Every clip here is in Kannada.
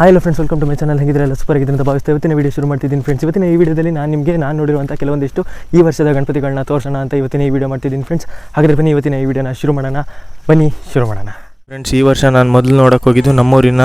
Hi friends welcome to my channel ಹೇಗಿದ್ರೆ ಎಲ್ಲ ಸೂಪರ್ ಆಗಿದೆ ಅಂತ ಭಾವಿಸ್ತಾ ಇವತ್ತಿನ ವಿಡಿಯೋ ಶುರು ಮಾಡ್ತಿದ್ದೀನಿ ಫ್ರೆಂಡ್ಸ್ ಇವತ್ತಿನ ಈ ವಿಡಿಯೋದಲ್ಲಿ ನಾನು ನಿಮಗೆ ನಾನು ನೋಡಿರುವಂಥ ಕೆಲವೊಂದಿಷ್ಟು ಈ ವರ್ಷದ ಗಣಪತಿಗಳನ್ನ ತೋರಿಸೋಣ ಅಂತ ಇವತ್ತಿನ ಈ ವಿಡಿಯೋ ಮಾಡ್ತಿದ್ದೀನಿ ಫ್ರೆಂಡ್ಸ್ ಹಾಗಾದ್ರೆ ಬನ್ನಿ, ಇವತ್ತಿನ ಈ ವಿಡಿಯೋನ ಶುರು ಮಾಡೋಣ. ಬನ್ನಿ, ಶುರು ಮಾಡೋಣ. ಫ್ರೆಂಡ್ಸ್ ಈ ವರ್ಷ ನಾನು ಮೊದಲು ನೋಡೋಕೆ ಹೋಗಿದ್ದು ನಮ್ಮೂರಿನ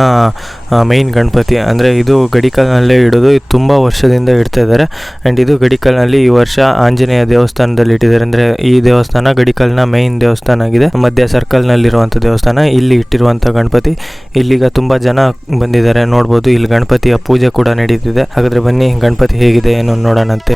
ಮೈನ್ ಗಣಪತಿ. ಅಂದರೆ ಇದು ಗಡಿಕಲ್ನಲ್ಲೇ ಇಡೋದು, ಇದು ತುಂಬ ವರ್ಷದಿಂದ ಇಡ್ತಾ ಇದ್ದಾರೆ ಆ್ಯಂಡ್ ಇದು ಗಡಿಕಲ್ನಲ್ಲಿ ಈ ವರ್ಷ ಆಂಜನೇಯ ದೇವಸ್ಥಾನದಲ್ಲಿ ಇಟ್ಟಿದ್ದಾರೆ. ಅಂದರೆ ಈ ದೇವಸ್ಥಾನ ಗಡಿಕಲ್ನ ಮೈನ್ ದೇವಸ್ಥಾನ ಆಗಿದೆ. ಮಧ್ಯ ಸರ್ಕಲ್ನಲ್ಲಿರುವಂಥ ದೇವಸ್ಥಾನ, ಇಲ್ಲಿ ಇಟ್ಟಿರುವಂಥ ಗಣಪತಿ. ಇಲ್ಲಿಗ ತುಂಬ ಜನ ಬಂದಿದ್ದಾರೆ. ನೋಡ್ಬೋದು, ಇಲ್ಲಿ ಗಣಪತಿಯ ಪೂಜೆ ಕೂಡ ನಡೀತಿದೆ. ಹಾಗಾದರೆ ಬನ್ನಿ, ಗಣಪತಿ ಹೇಗಿದೆ ಏನೋ ನೋಡೋಣಂತೆ.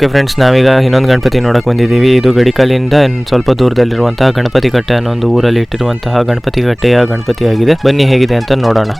ಓಕೆ ಫ್ರೆಂಡ್ಸ್ ನಾವೀಗ ಇನ್ನೊಂದು ಗಣಪತಿ ನೋಡಕ್ಕೆ ಬಂದಿದ್ದೀವಿ. ಇದು ಗಡಿಕಲ್ಲಿಂದ ಸ್ವಲ್ಪ ದೂರದಲ್ಲಿರುವಂತಹ ಗಣಪತಿ ಕಟ್ಟೆ ಅನ್ನೋ ಒಂದು ಊರಲ್ಲಿ ಇಟ್ಟಿರುವಂತಹ ಗಣಪತಿ ಕಟ್ಟೆಯ ಗಣಪತಿಯಾಗಿದೆ. ಬನ್ನಿ ಹೇಗಿದೆ ಅಂತ ನೋಡೋಣ.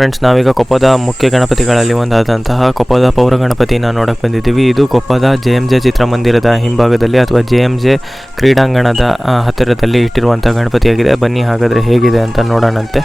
ಫ್ರೆಂಡ್ಸ್, ನಾವೀಗ ಕೊಪ್ಪದ ಮುಖ್ಯ ಗಣಪತಿಗಳಲ್ಲಿ ಒಂದಾದಂತಹ ಕೊಪ್ಪದ ಪೌರ ಗಣಪತಿನ ನೋಡಕ್ಕೆ ಬಂದಿದ್ದೀವಿ. ಇದು ಕೊಪ್ಪದ ಜೆ ಎಂ ಜೆ ಚಿತ್ರಮಂದಿರದ ಹಿಂಭಾಗದಲ್ಲಿ ಅಥವಾ ಜೆ ಎಂ ಜೆ ಕ್ರೀಡಾಂಗಣದ ಹತ್ತಿರದಲ್ಲಿ ಇಟ್ಟಿರುವಂಥ ಗಣಪತಿಯಾಗಿದೆ. ಬನ್ನಿ ಹಾಗಾದರೆ ಹೇಗಿದೆ ಅಂತ ನೋಡೋಣಂತೆ.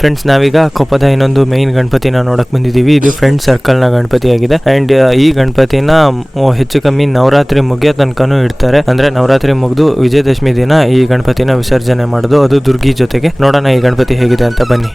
ಫ್ರೆಂಡ್ಸ್ ನಾವೀಗ ಕೊಪ್ಪದ ಇನ್ನೊಂದು ಮೈನ್ ಗಣಪತಿನ ನೋಡಕ್ ಬಂದಿದ್ದೀವಿ. ಇದು ಫ್ರೆಂಡ್ ಸರ್ಕಲ್ನ ಗಣಪತಿ ಆಗಿದೆ ಅಂಡ್ ಈ ಗಣಪತಿನ ಹೆಚ್ಚು ಕಮ್ಮಿ ನವರಾತ್ರಿ ಮುಗಿಯೋ ತನಕನೂ ಇಡ್ತಾರೆ. ಅಂದ್ರೆ ನವರಾತ್ರಿ ಮುಗಿದು ವಿಜಯದಶಮಿ ದಿನ ಈ ಗಣಪತಿನ ವಿಸರ್ಜನೆ ಮಾಡೋದು. ಅದು ದುರ್ಗಿ ಜೊತೆಗೆ ನೋಡೋಣ ಈ ಗಣಪತಿ ಹೇಗಿದೆ ಅಂತ ಬನ್ನಿ.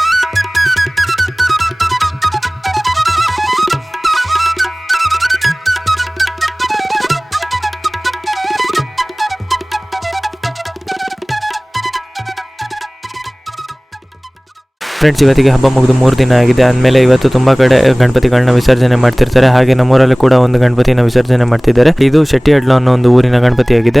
ಫ್ರೆಂಡ್ಸ್ ಇವತ್ತಿಗೆ ಹಬ್ಬ ಮುಗಿದು ಮೂರು ದಿನ ಆಗಿದೆ. ಅಂದಮೇಲೆ ಇವತ್ತು ತುಂಬ ಕಡೆ ಗಣಪತಿಗಳನ್ನ ವಿಸರ್ಜನೆ ಮಾಡ್ತಿರ್ತಾರೆ. ಹಾಗೆ ನಮ್ಮೂರಲ್ಲಿ ಕೂಡ ಒಂದು ಗಣಪತಿನ ವಿಸರ್ಜನೆ ಮಾಡ್ತಿದ್ದಾರೆ. ಇದು ಶೆಟ್ಟಿಹಡ್ಲು ಅನ್ನೋ ಒಂದು ಊರಿನ ಗಣಪತಿಯಾಗಿದೆ.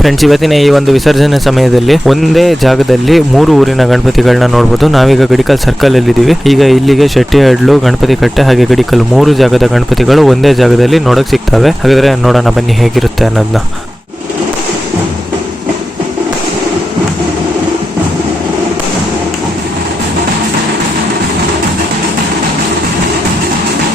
ಫ್ರೆಂಡ್ಸ್ ಇವತ್ತಿನ ಈ ಒಂದು ವಿಸರ್ಜನೆ ಸಮಯದಲ್ಲಿ ಒಂದೇ ಜಾಗದಲ್ಲಿ ಮೂರು ಊರಿನ ಗಣಪತಿಗಳನ್ನ ನೋಡಬಹುದು ನಾವೀಗ ಗಡಿಕಲ್ ಸರ್ಕಲ್ ಅಲ್ಲಿ ಇದೀವಿ. ಈಗ ಇಲ್ಲಿಗೆ ಶೆಟ್ಟಿಹಡ್ಲು ಗಣಪತಿ ಕಟ್ಟೆ ಹಾಗೆ ಗಡಿಕಲ್ ಮೂರು ಜಾಗದ ಗಣಪತಿಗಳು ಒಂದೇ ಜಾಗದಲ್ಲಿ ನೋಡಕ್ ಸಿಗ್ತವೆ. ಹಾಗಾದ್ರೆ ನೋಡೋಣ ಬನ್ನಿ ಹೇಗಿರುತ್ತೆ ಅನ್ನೋದನ್ನ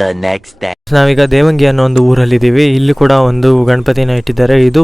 the ನೆಕ್ಸ್ಟ್ ಡೇ ನಾವೀಗ ದೇವಂಗಿ ಅನ್ನೋ ಒಂದು ಊರಲ್ಲಿದ್ದೀವಿ. ಇಲ್ಲಿ ಕೂಡ ಒಂದು ಗಣಪತಿನ ಇಟ್ಟಿದ್ದಾರೆ. ಇದು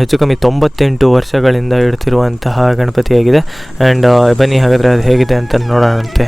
ಹೆಚ್ಚು ಕಮ್ಮಿ ತೊಂಬತ್ತೆಂಟು ವರ್ಷಗಳಿಂದ ಇಡ್ತಿರುವಂತಹ ಗಣಪತಿಯಾಗಿದೆ. ಆ್ಯಂಡ್ ಬನ್ನಿ ಹಾಗಾದರೆ ಅದು ಹೇಗಿದೆ ಅಂತ ನೋಡೋಣಂತೆ.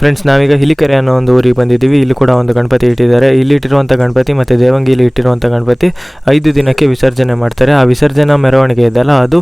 ಫ್ರೆಂಡ್ಸ್ ನಾವೀಗ ಹಿಲಿಕೆರೆ ಅನ್ನೋ ಒಂದು ಊರಿಗೆ ಬಂದಿದ್ದೀವಿ. ಇಲ್ಲಿ ಕೂಡ ಒಂದು ಗಣಪತಿ ಇಟ್ಟಿದ್ದಾರೆ. ಇಲ್ಲಿ ಇಟ್ಟಿರುವಂಥ ಗಣಪತಿ ಮತ್ತು ದೇವಂಗಿಲಿ ಇಟ್ಟಿರುವಂಥ ಗಣಪತಿ ಐದು ದಿನಕ್ಕೆ ವಿಸರ್ಜನೆ ಮಾಡ್ತಾರೆ. ಆ ವಿಸರ್ಜನಾ ಮೆರವಣಿಗೆ ಇದೆಯಲ್ಲ, ಅದು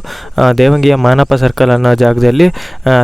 ದೇವಂಗಿಯ ಮಾನಪ ಸರ್ಕಲ್ ಅನ್ನೋ ಜಾಗದಲ್ಲಿ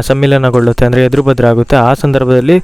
ಸಮ್ಮಿಲನಗೊಳ್ಳುತ್ತೆ, ಅಂದರೆ ಎದುರುಬದ್ರ ಆಗುತ್ತೆ ಆ ಸಂದರ್ಭದಲ್ಲಿ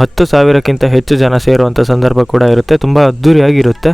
ಹತ್ತು ಸಾವಿರಕ್ಕಿಂತ ಹೆಚ್ಚು ಜನ ಸೇರುವಂಥ ಸಂದರ್ಭ ಕೂಡ ಇರುತ್ತೆ. ತುಂಬ ಅದ್ಧೂರಿಯಾಗಿರುತ್ತೆ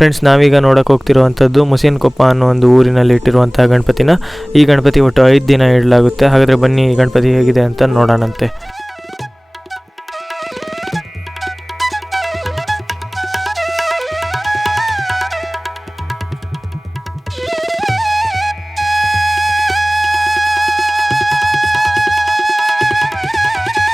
ಫ್ರೆಂಡ್ಸ್ ನಾವೀಗ ನೋಡೋಕೆ ಹೋಗ್ತಿರುವಂಥದ್ದು ಮುಸಿನ್ಕೊಪ್ಪ ಅನ್ನೋ ಒಂದು ಊರಿನಲ್ಲಿ ಇಟ್ಟಿರುವಂತಹ ಗಣಪತಿನ. ಈ ಗಣಪತಿ ಒಟ್ಟು ಐದು ದಿನ ಇಡಲಾಗುತ್ತೆ. ಹಾಗಾದರೆ ಬನ್ನಿ ಈ ಗಣಪತಿ ಹೇಗಿದೆ ಅಂತ ನೋಡೋಣಂತೆ.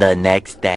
The next day.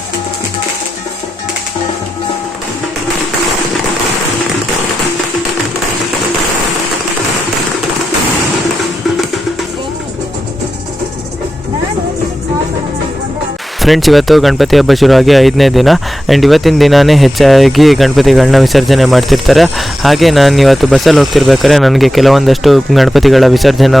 ಫ್ರೆಂಡ್ಸ್, ಇವತ್ತು ಗಣಪತಿ ಹಬ್ಬ ಶುರುವಾಗಿ ಐದನೇ ದಿನ. ಆ್ಯಂಡ್ ಇವತ್ತಿನ ದಿನಾನೇ ಹೆಚ್ಚಾಗಿ ಗಣಪತಿಗಳನ್ನ ವಿಸರ್ಜನೆ ಮಾಡ್ತಿರ್ತಾರೆ. ಹಾಗೆ ನಾನು ಇವತ್ತು ಬಸ್ಸಲ್ಲಿ ಹೋಗ್ತಿರ್ಬೇಕಾದ್ರೆ ನನಗೆ ಕೆಲವೊಂದಷ್ಟು ಗಣಪತಿಗಳ ವಿಸರ್ಜನಾ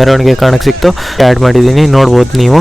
ಮೆರವಣಿಗೆ ಕಾಣಕ್ಕೆ ಸಿಕ್ತು. ಆ್ಯಡ್ ಮಾಡಿದ್ದೀನಿ ನೋಡ್ಬೋದು ನೀವು.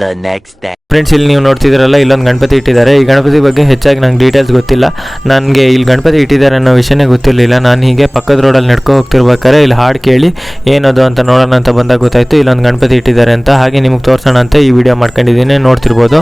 The ನೆಕ್ಸ್ಟ್ ಡೇ ಫ್ರೆಂಡ್ಸ್ ಇಲ್ಲಿ ನೀವು ನೋಡ್ತಿದ್ದೀರಲ್ಲ, ಇಲ್ಲೊಂದು ಗಣಪತಿ ಇಟ್ಟಿದ್ದಾರೆ. ಈ ಗಣಪತಿ ಬಗ್ಗೆ ಹೆಚ್ಚಾಗಿ ನಂಗೆ ಡೀಟೇಲ್ಸ್ ಗೊತ್ತಿಲ್ಲ. ನನಗೆ ಇಲ್ಲಿ ಗಣಪತಿ ಇಟ್ಟಿದ್ದಾರೆ ಅನ್ನೋ ವಿಷಯನೇ ಗೊತ್ತಿರಲಿಲ್ಲ. ನಾನು ಹೀಗೆ ಪಕ್ಕದ ರೋಡಲ್ಲಿ ನಡ್ಕೊ ಹೋಗ್ತಿರ್ಬೇಕಾದ್ರೆ ಇಲ್ಲಿ ಹಾಡು ಕೇಳಿ ಏನದು ಅಂತ ನೋಡೋಣ ಅಂತ ಬಂದಾಗ ಗೊತ್ತಾಯಿತು, ಇಲ್ಲೊಂದು ಗಣಪತಿ ಇಟ್ಟಿದ್ದಾರೆ ಅಂತ. ಹಾಗೆ ನಿಮಗೆ ತೋರಿಸೋಣ ಅಂತ ಈ ವಿಡಿಯೋ ಮಾಡ್ಕೊಂಡಿದ್ದೀನಿ. ನೋಡ್ತಿರ್ಬೋದು.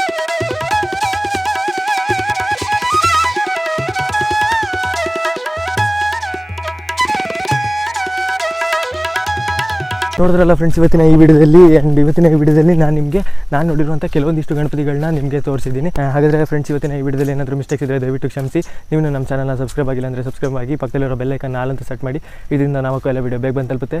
ನೋಡಿದ್ರಲ್ಲ ಫ್ರೆಂಡ್ಸ್ ಇವತ್ತಿನ ಈ ವಿಡಿಯೋದಲ್ಲಿ ಆ್ಯಂಡ್ ಇವತ್ತಿನ ಈ ವಿಡಿಯೋದಲ್ಲಿ ನಾನು ನಿಮಗೆ, ನಾನು ನೋಡಿರುವಂಥ ಕೆಲವೊಂದಿಷ್ಟು ಗಣಪತಿಗಳನ್ನ ನಿಮಗೆ ತೋರಿಸಿದ್ದೀನಿ. ಹಾಗಾದರೆ ಫ್ರೆಂಡ್ಸ್ ಇವತ್ತಿನ ಈ ವಿಡಿಯೋದಲ್ಲಿ ಏನಾದರೂ ಮಿಸ್ಟೇಕ್ಸ್ ಇದ್ದರೆ ದಯವಿಟ್ಟು ಕ್ಷಮಿಸಿ. ನೀವು ನಮ್ಮ ಚಾನಲ್ನ ಸಬ್ಸ್ಕ್ರೈಬ್ ಆಗಿಲ್ಲ ಅಂದರೆ ಸಬ್ಸ್ಕ್ರೈಬ್ ಆಗಿ, ಪಕ್ಕದಲ್ಲಿರೋ ಬೆಲ್ಲೈಕನ್ ನಾಲ್ ಅಂತ ಸೆಟ್ ಮಾಡಿ. ಇದರಿಂದ ನಾವು ಎಲ್ಲ ವಿಡಿಯೋ ಬೇಗ ಬಂದು ತಲುಪುತ್ತೆ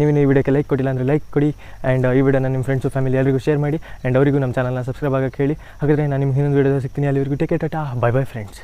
ನೀವು ಈ ವಿಡಿಯೋಕ್ಕೆ ಲೈಕ್ ಕೊಟ್ಟಿಲ್ಲ ಅಂದರೆ ಲೈಕ್ ಕೊಡಿ ಆ್ಯಂಡ್ ಈ ವಿಡಿಯೋನ ನಿಮ್ಮ ಫ್ರೆಂಡ್ಸು ಫ್ಯಾಮಿಲಿ ಎಲ್ಲರಿಗೂ ಶೇರ್ ಮಾಡಿ ಆ್ಯಂಡ್ ಅವರಿಗೂ ನಮ್ಮ ಚಾನಲ್ನ ಸಬ್ಸ್ಕ್ರೈಬ್ ಆಗಕ್ಕೆ ಹೇಳಿ. ಹಾಗಾದರೆ ನಾನು ನಿಮ್ಮ ಇನ್ನೊಂದು ವಿಡಿಯೋದಲ್ಲಿ ಸಿಗ್ತೀನಿ. ಅಲ್ಲಿವರೆಗೂ take tata. Bye bye friends